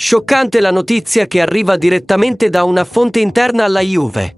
Scioccante la notizia che arriva direttamente da una fonte interna alla Juve.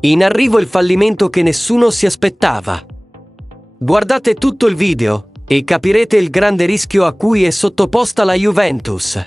In arrivo il fallimento che nessuno si aspettava. Guardate tutto il video e capirete il grande rischio a cui è sottoposta la Juventus.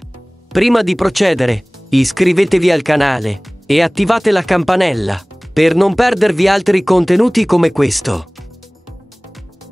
Prima di procedere, iscrivetevi al canale e attivate la campanella per non perdervi altri contenuti come questo.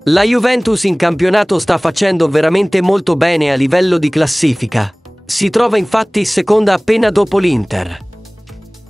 La Juventus in campionato sta facendo veramente molto bene a livello di classifica si trova infatti seconda appena dopo l'Inter.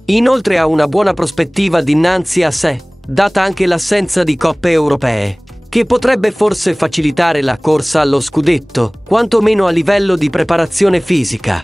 Inoltre ha una buona prospettiva dinanzi a sé, data anche l'assenza di coppe europee, che potrebbe forse facilitare la corsa allo scudetto, quantomeno a livello di preparazione fisica.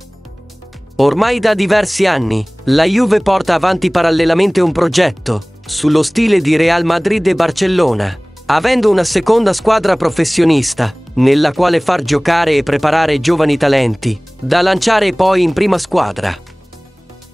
Ormai da diversi anni, la Juve porta avanti parallelamente un progetto, sullo stile di Real Madrid e Barcellona, avendo una seconda squadra professionista, nella quale far giocare e preparare giovani talenti, da lanciare poi in prima squadra.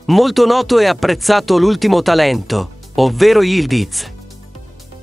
Molto noto e apprezzato l'ultimo talento, ovvero Yildiz.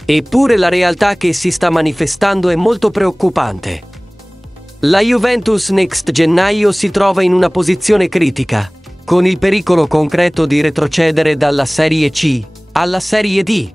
Eppure la realtà che si sta manifestando è molto preoccupante. La Juventus Next gennaio si trova in una posizione critica, con il pericolo concreto di retrocedere dalla Serie C alla Serie D.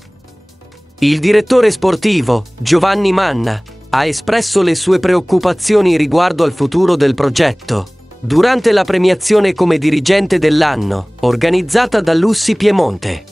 Il direttore sportivo, Giovanni Manna, ha espresso le sue preoccupazioni riguardo al futuro del progetto durante la premiazione come dirigente dell'anno, organizzata da Lussi Piemonte.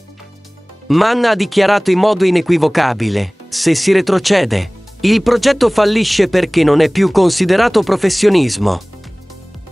Manna ha dichiarato in modo inequivocabile, se si retrocede, il progetto fallisce perché non è più considerato professionismo.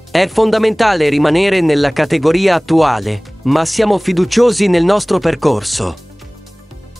È fondamentale rimanere nella categoria attuale, ma siamo fiduciosi nel nostro percorso.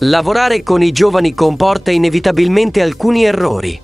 Lavorare con i giovani comporta inevitabilmente alcuni errori.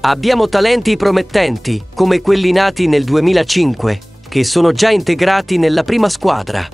Abbiamo talenti promettenti, come quelli nati nel 2005, che sono già integrati nella prima squadra.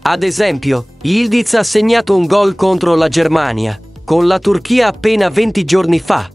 Ad esempio, Ildiz ha segnato un gol contro la Germania, con la Turchia appena 20 giorni fa.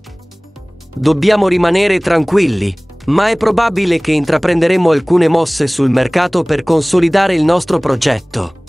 Dobbiamo rimanere tranquilli, ma è probabile che intraprenderemo alcune mosse sul mercato per consolidare il nostro progetto.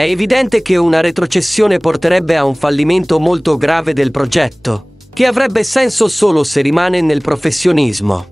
È evidente che una retrocessione porterebbe a un fallimento molto grave del progetto, che avrebbe senso solo se rimane nel professionismo.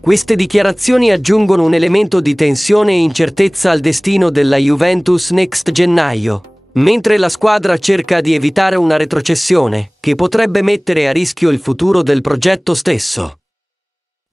Queste dichiarazioni aggiungono un elemento di tensione e incertezza al destino della Juventus next gennaio, mentre la squadra cerca di evitare una retrocessione che potrebbe mettere a rischio il futuro del progetto stesso.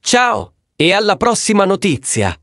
Ciao e alla prossima notizia!